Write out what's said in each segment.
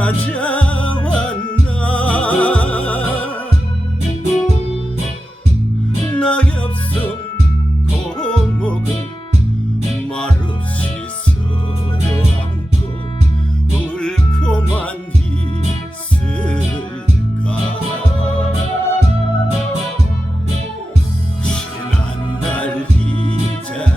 찾아왔나. 낙엽 속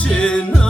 失う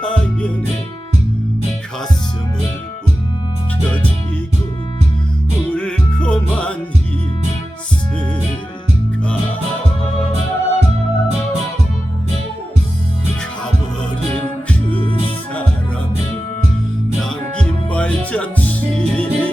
사연에 가슴을 움켜쥐고 울고만 있을까? 가버린 그 사람이 남긴 말자취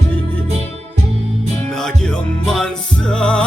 낙엽만 빈